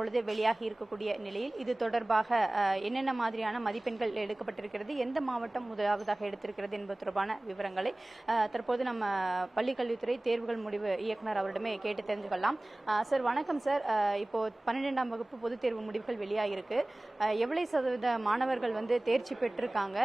பொழுது வெளியாகி இருக்கக்கூடிய நிலையில் இது தொடர்பாக என்னென்ன மாதிரியான மதிப்பெண்கள் எடுக்கப்பட்டிருக்கிறது எந்த மாவட்டம் முதலாவதாக எடுத்திருக்கிறது என்பது தொடர்பான விவரங்களை தற்போது நம்ம பள்ளிக்கல்வித்துறை தேர்வுகள் முடிவு இயக்குனர் அவரிடமே கேட்டு தெரிஞ்சுக்கலாம் சார் வணக்கம் சார். இப்போ பன்னிரெண்டாம் வகுப்பு பொதுத் தேர்வு முடிவுகள் வெளியாகிருக்கு எவ்வளவு சதவீத மாணவர்கள் வந்து தேர்ச்சி பெற்றிருக்காங்க?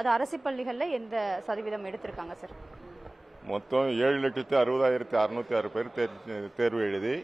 அது அரசு பள்ளிகளில் எந்த சதவீதம் எடுத்திருக்காங்க சார்? மொத்தம் ஏழு லட்சத்தி அறுபதாயிரத்தி அறுநூத்தி ஆறு பேர் தேர்வு எழுதி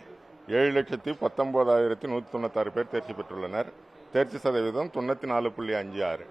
ஏழு லட்சத்தி பத்தொன்பதாயிரத்தி நூற்றி தொண்ணூத்தாறு பேர் தேர்ச்சி பெற்றுள்ளனர். தேர்ச்சி சதவீதம் தொண்ணூற்றி நாலு புள்ளி அஞ்சு ஆறு.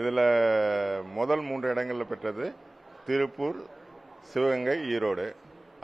இதில் முதல் மூன்று இடங்களில் பெற்றது திருப்பூர் சிவகங்கை ஈரோடு.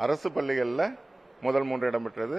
அரசு பள்ளிகளில் முதல் மூன்று இடம் பெற்றது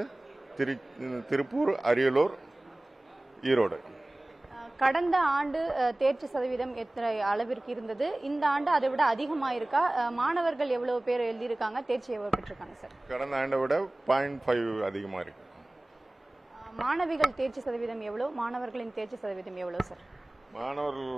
திரு திருப்பூர் அரியலூர் ஈரோடு. கடந்த ஆண்டு தேர்ச்சி சதவீதம் எத்தனை அளவிற்கு இருந்தது? இந்த ஆண்டு அதை விட அதிகமாக இருக்கா அஹ், மாணவர்கள் எவ்வளவு பேர் எழுதியிருக்காங்க? தேர்ச்சி எவ்வளவு பெற்றிருக்காங்க சார்? கடந்த ஆண்டை விட பாயிண்ட் ஃபைவ் அதிகமாக இருக்கு மாணவிகள் தேர்ச்சி சதவீதம் எவ்வளவு? மாணவர்களின் தேர்ச்சி சதவீதம் எவ்வளவு சார்? மாணவர்கள்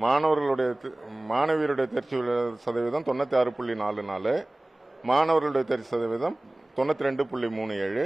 மாணவர்களுடைய மாணவியருடைய தேர்ச்சி சதவீதம் தொண்ணூற்றி ஆறு புள்ளி நாலு நாலு மாணவர்களுடைய தேர்ச்சி சதவீதம் தொண்ணூற்றி ரெண்டு புள்ளி மூணு ஏழு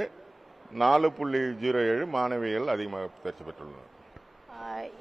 நாலு புள்ளி ஜீரோ ஏழு மாணவிகள் அதிகமாக தேர்ச்சி பெற்றுள்ளனர்.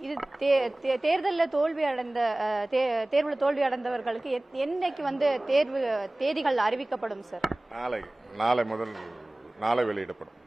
இது தேர்தல்ல தோல்வி அடைந்த தேர்வுல தோல்வி அடைந்தவர்களுக்கு என்னைக்கு வந்து தேர்வு தேதிகள் அறிவிக்கப்படும் சார்? நாளை நாளை முதல் நாளை வெளியிடப்படும்.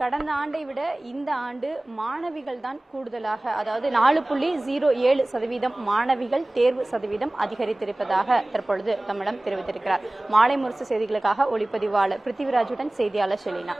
கடந்த ஆண்டை விட இந்த ஆண்டு மாணவிகள் தான் கூடுதலாக அதாவது நாலு புள்ளி ஜீரோ ஏழு சதவீதம் மாணவிகள் தேர்வு சதவீதம் அதிகரித்திருப்பதாக தற்பொழுது தம்மிடம் தெரிவித்திருக்கிறார். மாலை முரசு செய்திகளுக்காக ஒளிப்பதிவாளர் பிருத்திவிராஜுடன் செய்தியாளர் ஷெலினா.